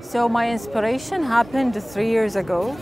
So my inspiration happened three years ago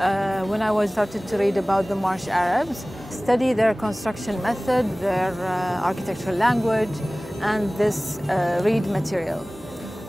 uh, when I was started to read about the Marsh Arabs, study their construction method, their uh, architectural language, and this uh, reed material.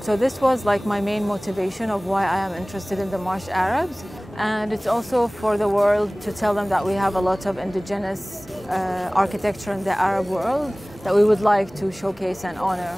So this was like my main motivation of why I am interested in the Marsh Arabs. And it's also for the world to tell them that we have a lot of indigenous uh, architecture in the Arab world that we would like to showcase and honor.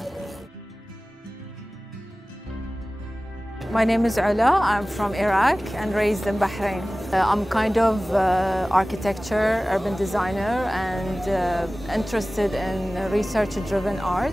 My name is Ola. I'm from Iraq and raised in Bahrain. Uh, I'm kind of uh, architecture, urban designer and uh, interested in research-driven art.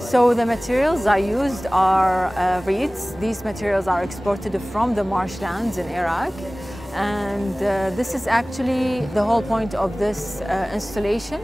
So the materials I used are uh, reeds. These materials are exported from the marshlands in Iraq. And uh, this is actually the whole point of this uh, installation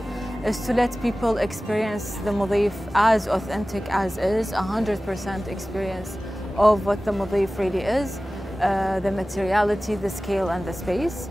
is to let people experience the Mudhif as authentic as is, 100% experience of what the Mudhif really is, uh, the materiality, the scale and the space.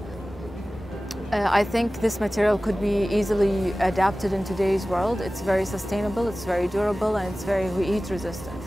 Uh, I think this material could be easily adapted in today's world. It's very sustainable, it's very durable and it's very heat resistant.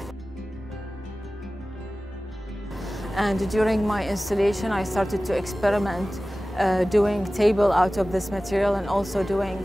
And during my installation I started to experiment uh, doing table out of this material and also doing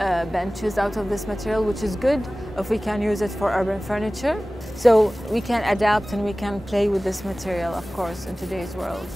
uh, benches out of this material, which is good if we can use it for urban furniture. So we can adapt and we can play with this material, of course, in today's world.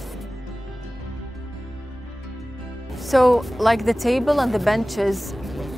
So like the table and the benches,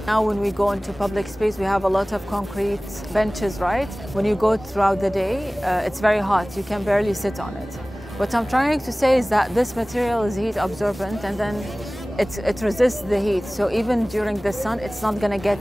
now when we go into public space, we have a lot of concrete benches, right? When you go throughout the day, uh, it's very hot. You can barely sit on it. What I'm trying to say is that this material is heat absorbent and then it, it resists the heat. So even during the sun, it's not going to get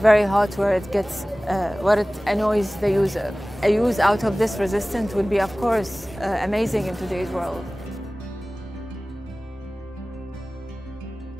very hot where it gets, uh, where it annoys the user. A use out of this resistant would be, of course, uh, amazing in today's world.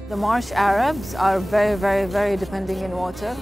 The marsh Arabs are very, very, very depending in water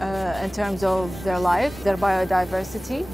uh, in terms of their life, their biodiversity.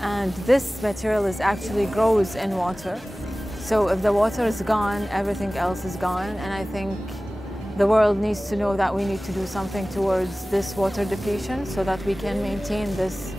And this material is actually grows in water. So if the water is gone, everything else is gone. And I think the world needs to know that we need to do something towards this water depletion so that we can maintain this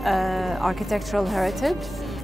uh, architectural heritage.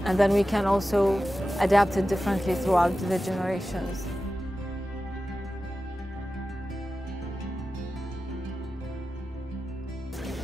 And then we can also adapt it differently throughout the generations.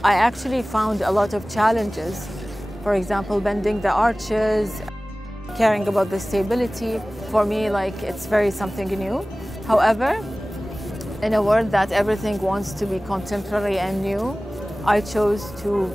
I actually found a lot of challenges. For example, bending the arches, caring about the stability. For me, like it's very something new. However, in a world that everything wants to be contemporary and new, I chose to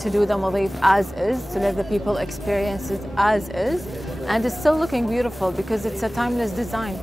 to do the Mudhif as is, to let the people experience it as is. And it's still looking beautiful because it's a timeless design.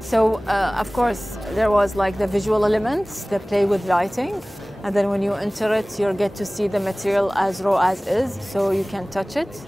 So, uh, of course, there was like the visual elements, the play with lighting. And then when you enter it, you get to see the material as raw as is. So you can touch it,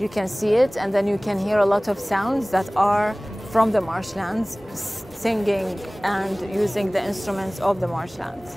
you can see it, and then you can hear a lot of sounds that are from the marshlands, singing and using the instruments of the marshlands.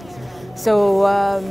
So um,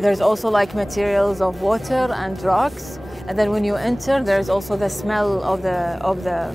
there's also like materials of water and rocks. And then when you enter, there's also the smell of the, of the,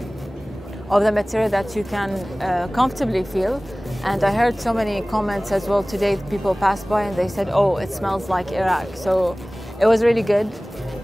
of the material that you can uh, comfortably feel. And I heard so many comments as well today. People passed by and they said, oh, it smells like Iraq. So it was really good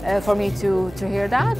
uh, for me to, to hear that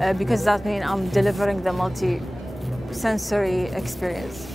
uh, because that means I'm delivering the multi-sensory experience.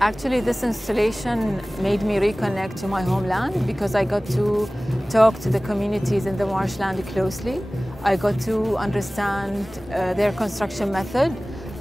Actually, this installation made me reconnect to my homeland because I got to talk to the communities in the marshland closely. I got to understand uh, their construction method,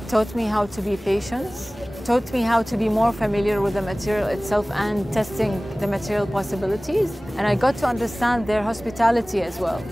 taught me how to be patient, taught me how to be more familiar with the material itself and testing the material possibilities. And I got to understand their hospitality as well.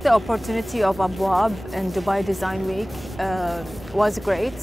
The opportunity of Abwab in Dubai Design Week uh, was great.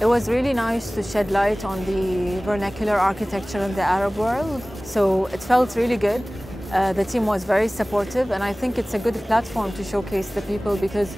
It was really nice to shed light on the vernacular architecture in the Arab world. So it felt really good Uh, the team was very supportive, and I think it's a good platform to showcase the people because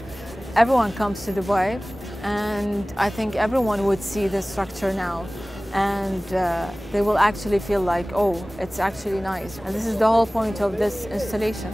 everyone comes to Dubai, and I think everyone would see the structure now, and uh, they will actually feel like, oh, it's actually nice. And this is the whole point of this installation.